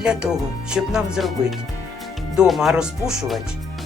Для того, щоб нам зробити вдома розпушувач,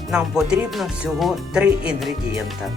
нам потрібно всього три інгредієнта.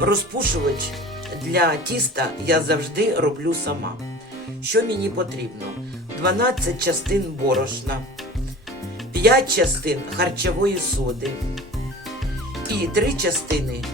Розпушувач для тіста я завжди роблю сама. Що мені потрібно? 12 частин борошна, 5 частин харчової соди і 3 частини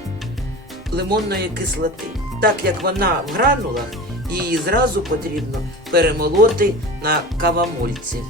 лимонної кислоти. Так як вона в гранулах, її зразу потрібно перемолоти на кавомольці.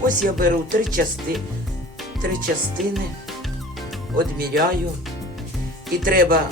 Ось я беру три частини, три частини, одміряю. І треба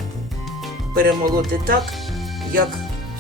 перемолоти так, як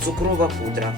цукрова пудра.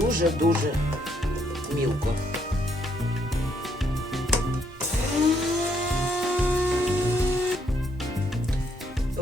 Дуже-дуже мілко.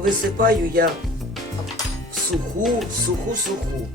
Висипаю я в суху, суху, суху,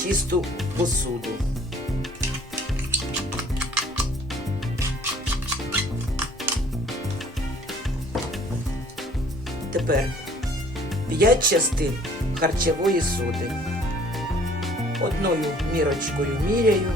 чисту посуду. Тепер 5 частин харчової соди. Одною мірочкою міряю.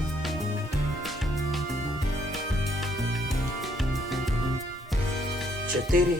Чотири,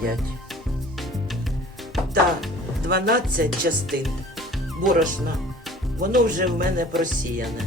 п'ять. Та 12 частин борошна. Воно вже в мене просіяне.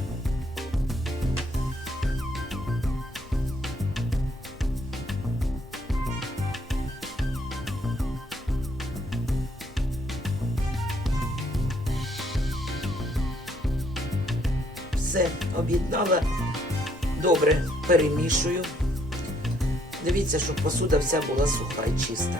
Все об'єднала, добре перемішую. Дивіться, щоб посуда вся була суха і чиста.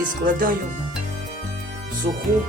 І складаю суху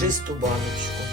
чисту баночку.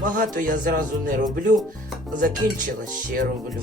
Багато я зразу не роблю, закінчила ще роблю.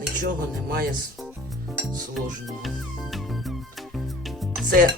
Нічого немає сложного. Це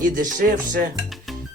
і дешевше,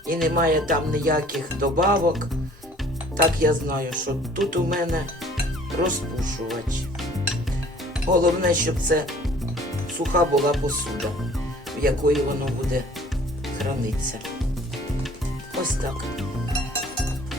і немає там ніяких добавок. Так я знаю, що тут у мене розпушувач. Головне, щоб це суха була посуда, в якої воно буде хранитися. Ось так.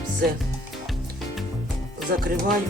Все. Закриваю.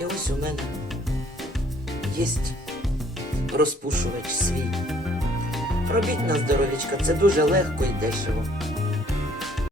І ось у мене є розпушувач свій. Робіть на здоров'ячка, це дуже легко і дешево.